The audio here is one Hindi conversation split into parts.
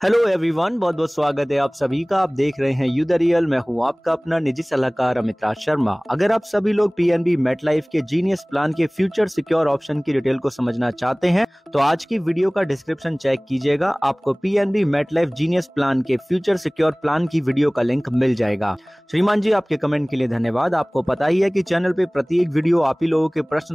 हेलो एवरीवन बहुत बहुत स्वागत है आप सभी का। आप देख रहे हैं यू रियल मैं हूँ आपका अपना निजी सलाहकार अमित राज शर्मा। अगर आप सभी लोग पीएनबी मेट लाइफ के जीनियस प्लान के फ्यूचर सिक्योर ऑप्शन की डिटेल को समझना चाहते हैं तो आज की वीडियो का डिस्क्रिप्शन चेक कीजिएगा। आपको PNB Met Life genius plan के फ्यूचर सिक्योर प्लान की वीडियो का लिंक मिल जाएगा। श्रीमान जी, आपके कमेंट के लिए धन्यवाद। आपको पता ही है की चैनल पे प्रत्येक वीडियो आप ही लोगों के प्रश्न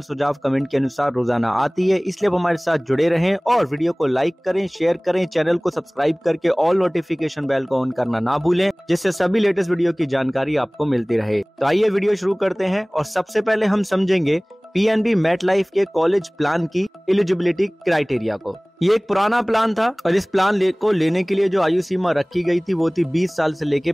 सुझाव कमेंट के अनुसार रोज़ाना आती है। इसलिए हमारे साथ जुड़े रहें और वीडियो को लाइक करें शेयर करें चैनल को सब्सक्राइब सब्सक्राइब करके ऑल नोटिफिकेशन बेल को ऑन करना ना भूलें जिससे सभी लेटेस्ट वीडियो की जानकारी आपको मिलती रहे। तो आइए वीडियो शुरू करते हैं और सबसे पहले हम समझेंगे पीएनबी मेट लाइफ के कॉलेज प्लान की एलिजिबिलिटी क्राइटेरिया को। ये एक पुराना प्लान था और इस प्लान ले, को लेने के लिए जो आयु सीमा रखी गई थी वो थी 20 साल से लेके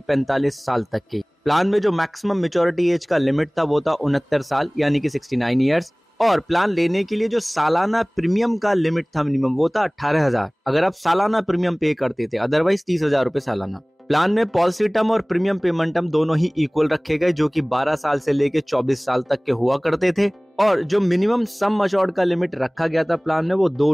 45 साल तक की। प्लान में जो मैक्सिमम मेच्योरिटी एज का लिमिट था वो था उनहत्तर साल यानी कि 69 इयर्स और प्लान लेने के लिए जो सालाना प्रीमियम का लिमिट था मिनिमम वो था अठारह हज़ार। अगर आप सालाना प्रीमियम पे करते थे अदरवाइज़ तीस हज़ार रुपए सालाना। प्लान में पॉलिसी टर्म और प्रीमियम पेमेंट टर्म दोनों ही इक्वल रखे गए, जो कि 12 साल से लेकर 24 साल तक के हुआ करते थे। और जो मिनिमम सम अचोर्ड का लिमिट रखा गया था प्लान में, वो दो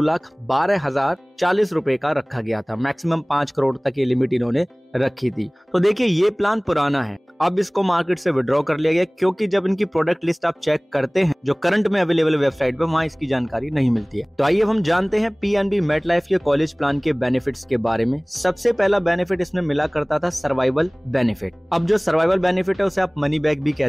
लाख बारह हज़ार चालीस रुपए का रखा गया था। मैक्सिमम पाँच करोड़ तक ये लिमिट इन्होंने रखी थी। तो देखिए, ये प्लान पुराना है। अब इसको मार्केट से विड्रॉ कर लिया गया, क्योंकि जब इनकी प्रोडक्ट लिस्ट आप चेक करते हैं, जो करंट में अवेलेबल वेबसाइट पे, वहाँ इसकी जानकारी नहीं मिलती है। तो आइए हम जानते हैं पीएनबी मेट लाइफ के कॉलेज प्लान के बेनिफिट्स के बारे में। सबसे पहला बेनिफिट इसमें मिला करता था सर्वाइवल बेनिफिट अब जो सर्वाइवल बेनिफिट है, उसे आप मनी बैक भी कह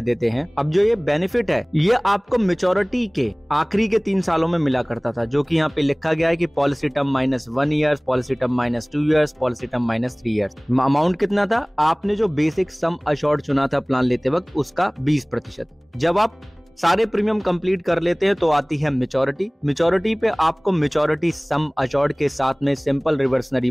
देते हैं। अब जो ये बेनिफिट है, ये आपको मेचोरिटी के आखिरी के तीन सालों में मिला करता था, जो कि यहाँ पे लिखा गया है कि policy term minus one year policy term minus two years policy term minus three year amount कितना था? आपने जो बेसिक सम अशोर्ड चुना था प्लान लेते वक्त, उसका बीस प्रतिशत। जब आप सारे प्रीमियम कंप्लीट कर लेते हैं तो आती है मेचोरिटी मेचोरिटी पे आपको मेचोरिटी सम अचॉर्ड के साथ में सिंपल रिवर्सनरी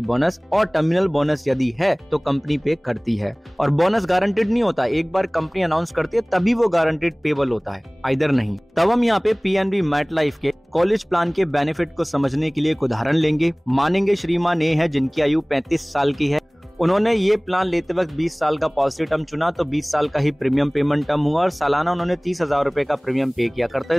बोनस और टर्मिनल बोनस यदि है तो कंपनी पे करती है। और बोनस गारंटेड नहीं होता, एक बार कंपनी अनाउंस करती है, तभी वो गारंटेड पेबल होता है आइदर नहीं। तब हम यहाँ पे P N B Met Life के कॉलेज प्लान के बेनिफिट को समझने के लिए एक उदाहरण लेंगे। मानेंगे श्रीमान ए है, जिनकी आयु 35 साल की है। उन्होंने ये प्लान लेते वक्त 20 साल का पॉलिसी टर्म चुना तो 20 साल का ही प्रीमियम पेमेंट टर्म हुआ और सालाना उन्होंने तीस हज़ार रुपए का प्रीमियम पे किया करते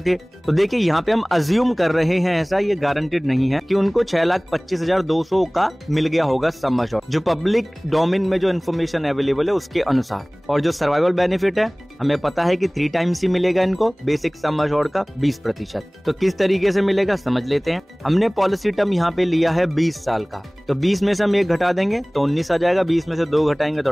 थे। तो देखिए, यहाँ पे हम अज्यूम कर रहे हैं, ऐसा ये गारंटेड नहीं है कि उनको छह लाख पच्चीस हज़ार दो सौ का मिल गया होगा समझ जो पब्लिक डोमिन में जो इन्फॉर्मेशन अवेलेबल है, उसके अनुसार। और जो सर्वाइवल बेनिफिट है हमें पता है कि थ्री टाइम्स ही मिलेगा इनको बेसिक सम अशोर्ड का 20 प्रतिशत। तो किस तरीके से मिलेगा, समझ लेते हैं। हमने पॉलिसी टर्म यहाँ पे लिया है 20 साल का। तो 20 में से हम एक घटा देंगे तो 19 आ जाएगा 20 में से दो घटाएँगे तो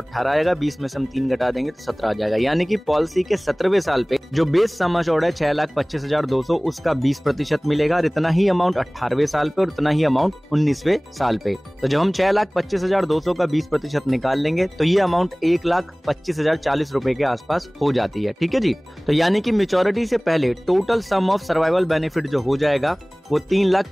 18 आएगा 20 में से हम तीन घटा देंगे तो 17 आ जाएगा। यानी कि पॉलिसी के सत्रहवें साल पे जो बेस सम अशोर्ड है, छह लाख पच्चीस हज़ार दो सौ, उसका बीस प्रतिशत मिलेगा, और इतना ही अमाउंट अठारहवें साल पे, और इतना ही अमाउंट उन्नीसवे साल पे। तो जब हम छह लाख पच्चीस हज़ार दो सौ का बीस प्रतिशत निकाल लेंगे तो ये अमाउंट एक लाख पच्चीस हज़ार चालीस रूपए के आसपास हो जाती है, ठीक है जी? तो यानी कि मेच्योरिटी से पहले total sum of survival benefit जो हो जाएगा, वो तीन लाख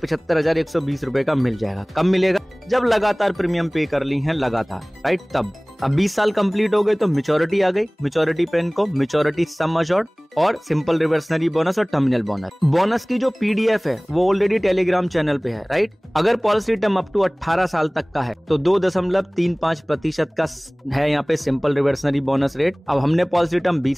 पचहत्तर हज़ार एक सौ बीस रूपए का मिल जाएगा। कब मिलेगा? जब लगातार प्रीमियम पे कर ली है, लगातार राइट तब। अब 20 साल कंप्लीट हो गए तो मेच्योरिटी आ गई। मेच्योरिटी पेन को मेच्योरिटी सम अशोर्ड और सिंपल रिवर्सनरी बोनस और टर्मिनल बोनस बोनस की जो पीडीएफ है, वो ऑलरेडी टेलीग्राम चैनल पे है राइट अगर पॉलिसी टर्म अप टू 18 साल तक का है तो दो दशमलव तीन पाँच प्रतिशत का है यहाँ पे सिंपल रिवर्सनरी बोनस रेट अब हमने पॉलिसी टर्म 20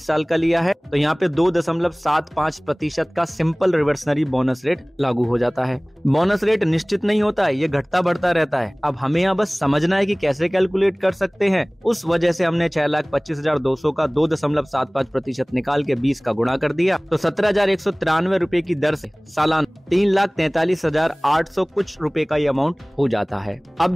साल का लिया है तो यहाँ पे दो दशमलव सात पाँच प्रतिशत का सिंपल रिवर्सनरी बोनस रेट लागू हो जाता है। बोनस रेट निश्चित नहीं होता है, ये घटता बढ़ता रहता है। अब हमें यहाँ बस समझना है कि कैसे कैलकुलेट कर सकते हैं। उस वजह से हमने छह लाख पच्चीस हज़ार दो सौ का दो दशमलव सात पाँच प्रतिशत निकाल के बीस का गुणा कर दिया तो सत्रह हज़ार एक सौ तिरानवे रूपए की दर से सालाना तीन लाख तैतालीस हज़ार आठ सौ कुछ रूपए का ये अमाउंट हो जाता है। अब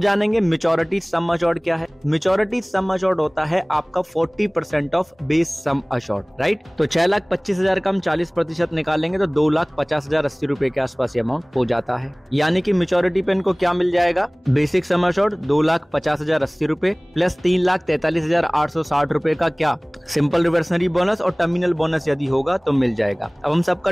जानेंगे मेचोरिटी सम अचोर्ड क्या है। मेचोरिटी सम अचोर्ड होता है आपका forty percent of base sum assured right तो छह लाख पच्चीस हज़ार का हम चालीस प्रतिशत निकालेंगे तो दो लाख पचास हज़ार अस्सी रूपए के आसपास ये अमाउंट हो जाता है। यानी कि मेचोरिटी पे इनको क्या मिल जाएगा? बेसिक सम अचोर्ड दो लाख पचास हज़ार अस्सी रूपए प्लस तीन लाख तैतालीस हज़ार आठ सौ साठ रूपए का क्या? सिंपल रिवर्सनरी बोनस और टर्मिनल बोनस यदि होगा तो मिल जाएगा। अब हम सबका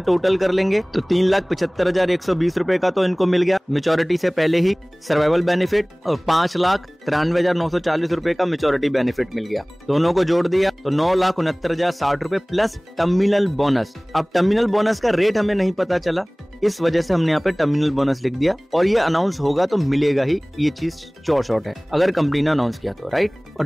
टोटल कर लेंगे। तो तीन लाख पचहत्तर हज़ार एक सौ बीस रूपए का तो इनको मिल गया मेचोरिटी से पहले ही सर्वाइवल बेनिफिट और पाँच लाख तिरानवे हज़ार नौ सौ चालीस रूपए का मेचोरिटी बेनिफिट मिल गया। दोनों को जोड़ दिया तो नौ लाख उनहत्तर हज़ार साठ रूपए प्लस टर्मिनल बोनस अब टर्मिनल बोनस का रेट हमें नहीं पता चला। इस वजह से हमने यहाँ पे टर्मिनल बोनस लिख दिया। और ये अनाउंस होगा तो मिलेगा ही। ये चीज़ चोर शॉर्ट है। अगर कंपनी ने अनाउंस किया तो राइट और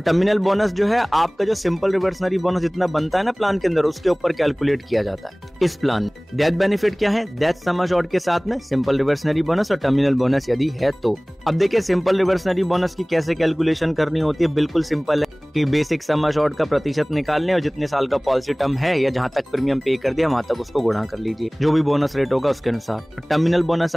टर्मिनल बोनस जो है, आपका जो सिंपल रिवर्सनरी बोनस जितना बनता है ना प्लान के अंदर, उसके ऊपर कैलकुलेट किया जाता है। इस प्लान डेथ बेनिफिट क्या है? डेथ सम के साथ में सिंपल रिवर्सनरी बोनस और टर्मिनल बोनस यदि है तो। अब देखिए सिंपल रिवर्सनरी बोनस की कैसे कैलकुलेशन करनी होती है? बिल्कुल सिंपल है कि बेसिक सम अशॉर्ड का प्रतिशत निकालने और जितने साल का पॉलिसी टर्म है या जहाँ तक प्रीमियम पे कर दिया, वहाँ तक उसको गुणा कर लीजिए। जो भी बोनस रेट होगा उसके अनुसार। टर्मिनल बोनस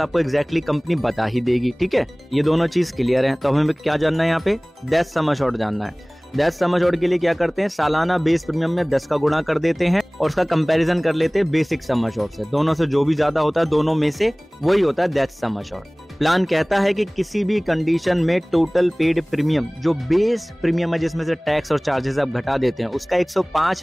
आपको एक्जैक्टली कंपनी बता ही देगी, ठीक है? ये दोनों चीज़ क्लियर है। तो हमें क्या जानना है यहाँ पे? डेथ सम अशॉर्ड जानना है। दस समझौड़ के लिए क्या करते हैं? सालाना बेस प्रीमियम में दस का गुणा कर देते हैं और उसका कंपैरिजन कर लेते हैं बेसिक समझौड़ से। दोनों से जो भी ज़्यादा होता है, दोनों में से वही होता है डेथ समझौड़ प्लान कहता है कि किसी भी कंडीशन में टोटल पेड प्रीमियम जो बेस प्रीमियम है जिसमें से टैक्स और चार्जेस आप घटा देते हैं, उसका 105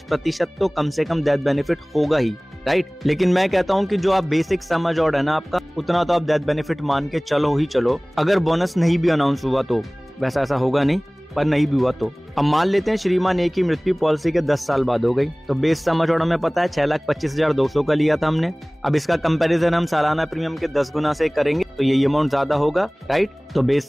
प्रतिशत तो कम से कम डेथ बेनिफिट होगा ही राइट लेकिन मैं कहता हूँ कि जो आप बेसिक समझ और है ना आपका, उतना तो आप डेथ बेनिफिट मान के चलो ही चलो। अगर बोनस नहीं भी अनाउंस हुआ तो वैसा ऐसा होगा नहीं। पर नहीं भी हुआ तो। अब मान लेते हैं श्रीमान ए की मृत्यु पॉलिसी के 10 साल बाद हो गई। तो बेस समझ और हमें पता है छह लाख पच्चीस हज़ार दो सौ का लिया था हमने। अब इसका कंपैरिजन हम सालाना प्रीमियम के दस गुना से करेंगे तो यही अमाउंट ज़्यादा होगा राइट तो बेस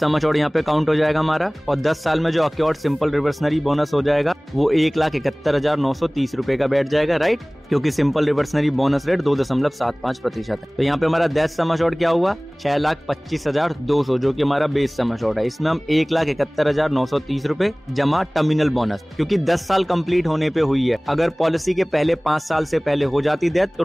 समझ और यहाँ पे काउंट हो जाएगा हमारा। और दस साल में जो अक्योर्ड सिंपल रिवर्सनरी बोनस हो जाएगा वो एक लाख इकहत्तर हज़ार नौ सौ तीस रुपए का बैठ जाएगा राइट क्योंकि सिंपल रिवर्सनरी बोनस रेट दो दशमलव सात पाँच प्रतिशत है। तो यहाँ पे हमारा डेथ सम अशोर्ड क्या हुआ? छह लाख पच्चीस हज़ार दो सौ, जो कि हमारा बेस सम अशोर्ड है। इसमें हम एक लाख इकहत्तर हज़ार नौ सौ तीस रूपए जमा टर्मिनल बोनस क्योंकि दस साल कंप्लीट होने पे हुई है। अगर पॉलिसी के पहले पाँच साल से पहले हो जाती डेथ तो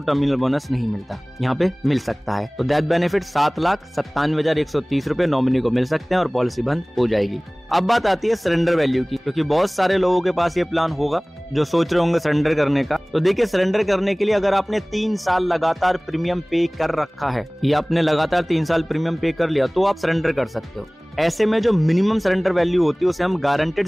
टर्मिनल बोनस नहीं मिलता। यहाँ पे मिल सकता है। तो डेथ बेनिफिट सात लाख सत्तानवे हज़ार एक सौ तीस रूपए नॉमिनी को मिल सकते हैं और पॉलिसी बंद हो जाएगी। अब बात आती है सरेंडर वैल्यू की, क्योंकि बहुत सारे लोगों के पास ये प्लान होगा, जो सोच रहे होंगे सरेंडर करने का। तो देखिए सरेंडर करने के लिए अगर आपने तीन साल लगातार प्रीमियम पे कर रखा है, या आपने लगातार तीन साल प्रीमियम पे कर लिया तो आप सरेंडर कर सकते हो। ऐसे में जो मिनिमम सरेंडर वैल्यू होती है, उसे हम गारंटेड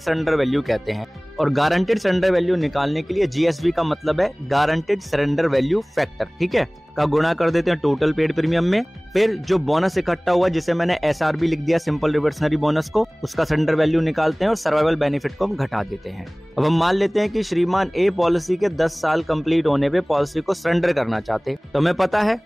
सरेंडर वैल्यू कहते हैं। और गारंटेड सरेंडर वैल्यू निकालने के लिए जीएसबी का मतलब है गारंटेड सरेंडर वैल्यू फैक्टर ठीक है? का गुणा कर देते हैं टोटल पेड प्रीमियम में। फिर जो बोनस इकट्ठा हुआ, जिसे मैंने एसआरबी लिख दिया सिंपल रिवर्सनरी बोनस को, उसका सरेंडर वैल्यू निकालते हैं और सर्वाइवल बेनिफिट को हम घटा देते हैं। अब हम मान लेते हैं कि श्रीमान ए पॉलिसी के 10 साल कंप्लीट होने पे पॉलिसी को सरेंडर करना चाहते तो हमें पता है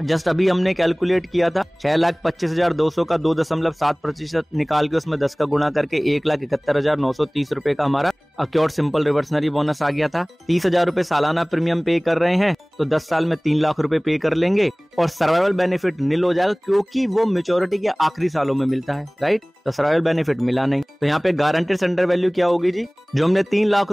जस्ट अभी हमने कैलकुलेट किया था, छह लाख पच्चीस हज़ार दो सौ का दो दशमलव सात प्रतिशत निकाल के उसमें दस का गुणा करके एक लाख इकहत्तर हज़ार नौ सौ तीस रूपए का हमारा अक्योर सिंपल रिवर्सनरी बोनस आ गया था। तीस हज़ार रूपए सालाना प्रीमियम पे कर रहे हैं तो दस साल में तीन लाख रुपए पे कर लेंगे। और सर्वाइवल बेनिफिट नील हो जाएगा क्योंकि वो मेच्योरिटी के आखिरी सालों में मिलता है राइट तो सर्वाइवल बेनिफिट मिला नहीं। तो यहाँ पे गारंटेड सेंडर वैल्यू क्या होगी जी? जो हमने तीन लाख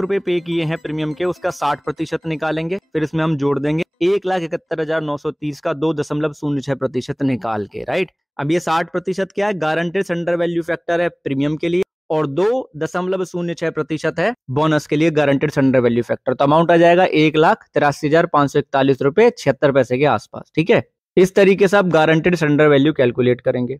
रुपए पे किए हैं प्रीमियम के, उसका साठ प्रतिशत निकालेंगे, फिर इसमें हम जोड़ देंगे एक लाख इकहत्तर हज़ार नौ सौ तीस का दो दशमलव शून्य छह प्रतिशत निकाल के राइट अब ये साठ प्रतिशत क्या है? गारंटेड सेंडर वैल्यू फैक्टर है प्रीमियम के लिए और दो दशमलव शून्य छह प्रतिशत है बोनस के लिए गारंटेड सरेंडर वैल्यू फैक्टर तो अमाउंट आ जाएगा एक लाख तिरासी हज़ार पाँच सौ इकतालीस रुपए छिहत्तर पैसे के आसपास, ठीक है? इस तरीके से आप गारंटेड सरेंडर वैल्यू कैलकुलेट करेंगे।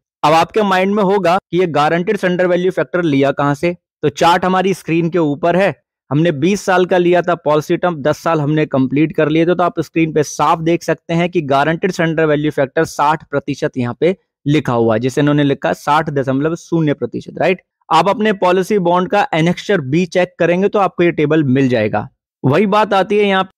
अब आपके माइंड में होगा कि ये गारंटेड सरेंडर वैल्यू फैक्टर लिया कहाँ से? तो चार्ट हमारी स्क्रीन के ऊपर है। हमने 20 साल का लिया था पॉलिसी टर्म 10 साल हमने कंप्लीट कर लिए थे तो आप स्क्रीन पे साफ़ देख सकते हैं कि गारंटेड सरेंडर वैल्यू फैक्टर 60 प्रतिशत यहाँ पे लिखा हुआ है, जिसे इन्होंने लिखा साठ दशमलव शून्य प्रतिशत राइट आप अपने पॉलिसी बॉन्ड का एनेक्चर बी चेक करेंगे तो आपको ये टेबल मिल जाएगा। वही बात आती है यहाँ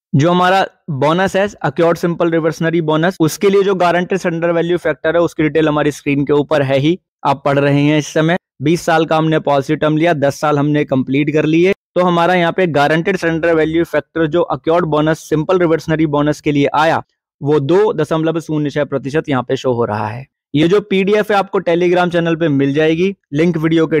जो हमारा बोनस है अक्योर्ड सिंपल रिवर्सनरी बोनस उसके लिए जो गारंटेड सरेंडर वैल्यू फैक्टर है, उसकी डिटेल हमारी स्क्रीन के ऊपर है ही। आप पढ़ रहे हैं इस समय 20 साल का हमने पॉलिसी टर्म लिया 10 साल हमने कंप्लीट कर लिए। तो हमारा यहाँ पे गारंटेड सरेंडर वैल्यू फैक्टर जो accrued bonus simple reversionary bonus के लिए आया, वो दो दशमलव शून्य छह प्रतिशत यहाँ पे शो हो रहा है। ये जो पीडीएफ है आपको टेलीग्राम चैनल पे मिल जाएगी लिंक वीडियो के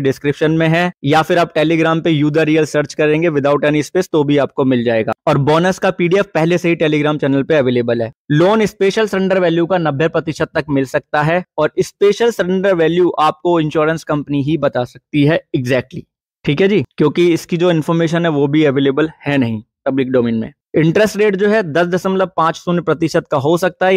डिस्क्रिप्शन में है, या फिर आप टेलीग्राम पे यूदर रियल सर्च करेंगे विदाउट एनी स्पेस तो भी आपको मिल जाएगा। और बोनस का पीडीएफ पहले से ही टेलीग्राम चैनल पे अवेलेबल है। लोन स्पेशल सरेंडर वैल्यू का नब्बे प्रतिशत तक मिल सकता है, और स्पेशल सरेंडर वैल्यू आपको इंश्योरेंस कंपनी ही बता सकती है एग्जैक्टली ठीक है जी? क्योंकि इसकी जो इन्फॉर्मेशन है वो भी अवेलेबल है नहीं पब्लिक डोमेन में। इंटरेस्ट रेट जो है दस दशमलव पाँच शून्य प्रतिशत का हो सकता है,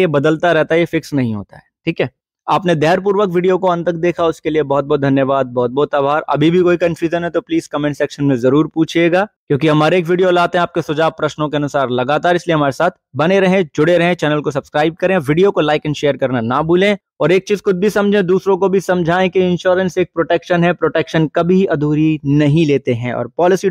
ये बदलता रहता है, ये फिक्स नहीं होता है। ठीक है? आपने धैर्यपूर्वक वीडियो को अंत तक देखा, उसके लिए बहुत बहुत धन्यवाद बहुत बहुत आभार। अभी भी कोई कंफ्यूजन है तो प्लीज़ कमेंट सेक्शन में ज़रूर पूछिएगा, क्योंकि हमारे एक वीडियो लाते हैं आपके सुझाव प्रश्नों के अनुसार लगातार, इसलिए हमारे साथ बने रहें, जुड़े रहें चैनल को सब्सक्राइब करें, वीडियो को लाइक एंड शेयर करना ना भूलें, और एक चीज़ खुद भी समझें, दूसरों को भी समझाएँ कि इंश्योरेंस एक प्रोटेक्शन है प्रोटेक्शन कभी अधूरी नहीं लेते हैं, और पॉलिसी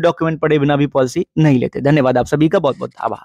डॉक्यूमेंट पढ़े बिना भी पॉलिसी नहीं लेते। धन्यवाद आप सभी का बहुत बहुत आभार।